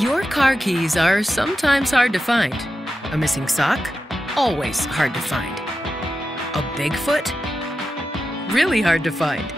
Your car keys are sometimes hard to find. A missing sock? Always hard to find. A Bigfoot? Really hard to find.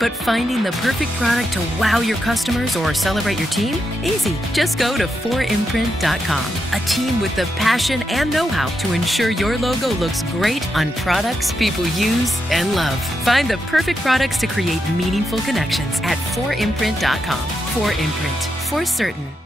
But finding the perfect product to wow your customers or celebrate your team? Easy. Just go to 4imprint.com. A team with the passion and know how to ensure your logo looks great on products people use and love. Find the perfect products to create meaningful connections at 4imprint.com. 4imprint. For certain.